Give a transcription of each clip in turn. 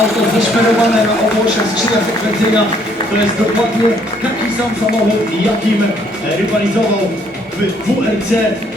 auto zeszperowane na obu osiach skrzyniach zakręcenia. To jest dokładnie taki sam samochód, jakim e, rywalizował w WRC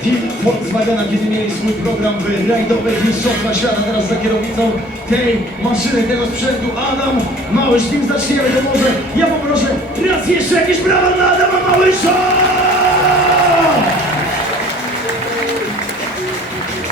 Team Volkswagena, kiedy mieli swój program w rajdowej mistrzostwa świata. Teraz za kierownicą tej maszyny, tego sprzętu Adam Małysz. Nim zaczniemy, to może ja poproszę raz jeszcze jakieś brawa dla Adama Małysza!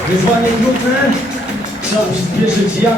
Wyzwanie trudne, trzeba przyspieszyć jak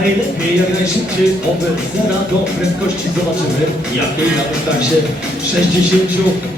najlepiej, jak najszybciej od zera do prędkości zobaczymy jakiej na dystansie 60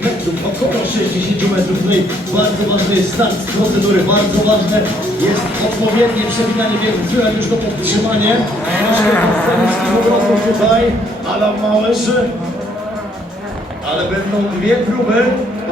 metrów, około 60 metrów. Tutaj bardzo ważny jest start z procedury, bardzo ważne jest odpowiednie przewinanie biegu. Słychać już to podtrzymanie. Scenickich obrotów tutaj. Adam Małysz ale będą dwie próby.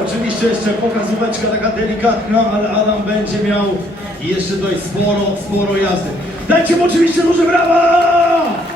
Oczywiście jeszcze pokazóweczka taka delikatna, ale Adam będzie miał jeszcze tutaj sporo, sporo jazdy. Dajcie mu oczywiście duże brawa!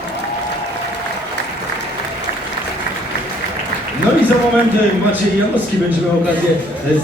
No i za moment Maciej Janowski będzie miał okazję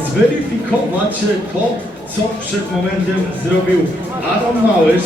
zweryfikować to, co przed momentem zrobił Adam Małysz.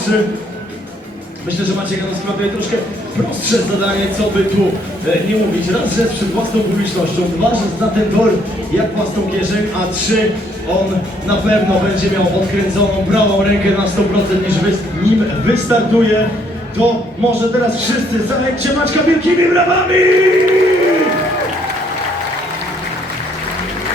Myślę, że Maciej Janowski ma tutaj troszkę prostsze zadanie, co by tu e, nie mówić. Raz, że przed własną publicznością, dwa, że zna ten tor jak własną kieszeń, a trzy, on na pewno będzie miał odkręconą prawą rękę na 100% niż wy, nim wystartuje. To może teraz wszyscy zalejcie Maćka wielkimi brawami!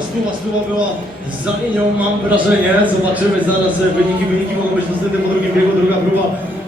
Już była za mam wrażenie. Zobaczymy zaraz e, wyniki. Wyniki mogą być dostępne po drugim biegu. Druga próba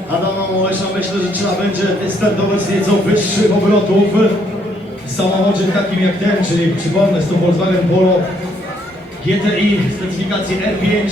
Adama Mołesza. Myślę, że trzeba będzie startować z nieco wyższych obrotów. W samochodzie takim jak ten, czyli przypomnę, jest to Volkswagen Polo GTI specyfikacji R5,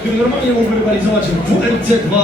który normalnie mógłby rywalizować w WRC2.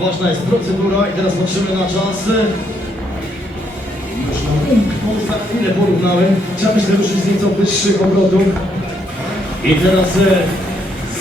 Ważna jest procedura i teraz patrzymy na czas. Bo za chwilę porównałem. Trzeba myślę ruszyć z nieco wyższych obrotów. I teraz e,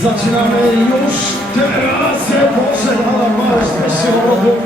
zaczynamy już teraz. E, poszedł Adam Małysz z wyższych obrotów.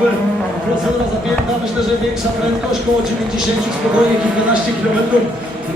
Procedura zapięta, myślę, że większa prędkość, około 90, spokojnie kilkanaście kilometrów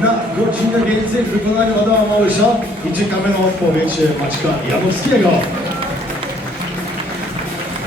na godzinę więcej w wykonaniu Adama Małysza. I czekamy na odpowiedź e, Maćka Janowskiego.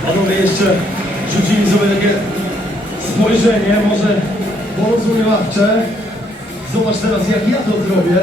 Panowie jeszcze rzucili sobie takie spojrzenie, może porozumiewawcze. Zobacz teraz jak ja to zrobię.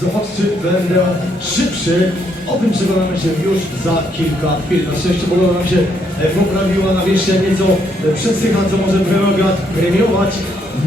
Zobacz czy będę szybszy. O tym przekonamy się już za kilka chwil. Na szczęście pogoda nam się e, poprawiła, nawierzchnia nieco e, przesycha, co może premiować, premiować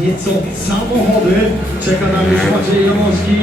nieco samochody. Czeka nam już Maciej Janowski.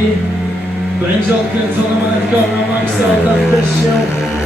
Będzie odkręcona manetka na Maxa, tak też się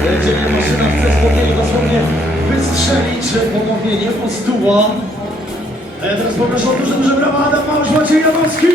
e, dzieje. Maszyna chce spokojnie dosłownie wystrzelić, ponownie nie postuwa. A ja teraz poproszę o duże, duże brawa Adam Małysz, Maciej Janowski!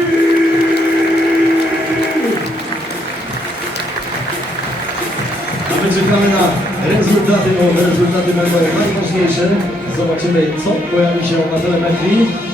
A my czekamy na rezultaty, bo rezultaty będą najważniejsze. Zobaczymy, co pojawi się na telemetrii.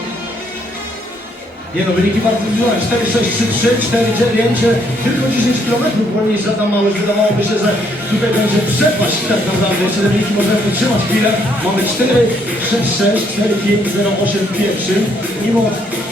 Nie no, wyniki bardzo zbliżone. 4, 6, 3, 3, 4, 9, tylko 10 km wolniejszy Adam Mały. Wydawałoby się, że tutaj będzie przepaść tak naprawdę. Jeszcze te wyniki możemy wytrzymać chwilę. Mamy 4, 6, 6, 4, 5, 0, 8 w pierwszym. Mimo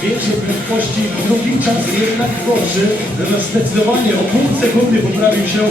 większej prędkości w drugim czas jednak gorszy. Zdecydowanie o pół sekundy poprawił się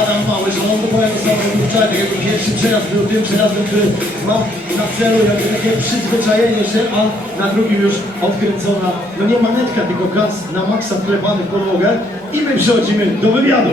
Adam Mały, że on powiem do samego wczoraj, tak jakby pierwszy przejazd był tym przejazdem, który ma na celu jakby takie przyzwyczajenie się, a na drugim już odkręcona, no nie manetka, tylko gaz na maksa wklepany w podłogę i my przechodzimy do wywiadu.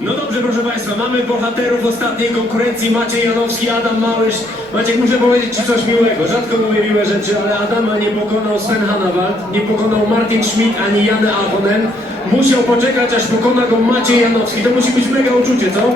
No dobrze, proszę Państwa, mamy bohaterów ostatniej konkurencji, Maciej Janowski, Adam Małysz. Maciek, muszę powiedzieć Ci coś miłego. Rzadko mówię miłe rzeczy, ale Adama nie pokonał Sven Hannawald, nie pokonał Martin Schmidt ani Janne Ahonen. Musiał poczekać, aż pokona go Maciej Janowski. To musi być mega uczucie, co?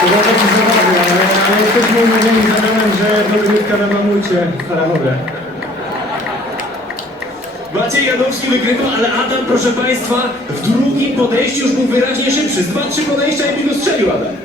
To było takie zabawne, ale, jesteśmy umówieni z Adamem, że Dominika na mamucie w Farachowie. Maciej Janowski wygrywa, ale Adam, proszę Państwa, w drugim podejściu już był wyraźnie szybszy. Z dwa, trzy podejścia i mi go strzelił Adam.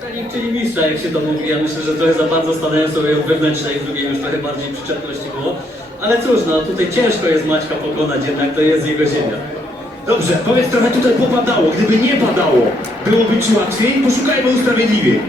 Czyli, czyli mistrza, jak się to mówi. Ja myślę, że trochę za bardzo stanąłem sobie od wewnętrznej, w drugiej już trochę bardziej przyczepności było. Ale cóż, no tutaj ciężko jest Maćka pokonać, jednak to jest jego ziemia. Dobrze, powiedz trochę tutaj popadało. Gdyby nie padało, byłoby Ci łatwiej? Poszukajmy usprawiedliwień.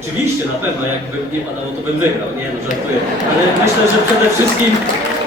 Oczywiście, na pewno, jakby nie padało, to bym wygrał, nie no, żartuję. Ale myślę, że przede wszystkim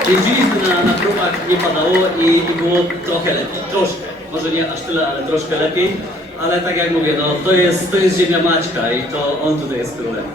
jeździliśmy na, na próbach, nie padało i, i było trochę lepiej, troszkę. Może nie aż tyle, ale troszkę lepiej. Ale tak jak mówię, no to jest, to jest ziemia Maćka i to on tutaj jest królem.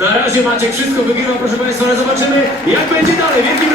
Na razie Maciek wszystko wygrywa, proszę Państwa, ale zobaczymy jak będzie dalej. Wielkie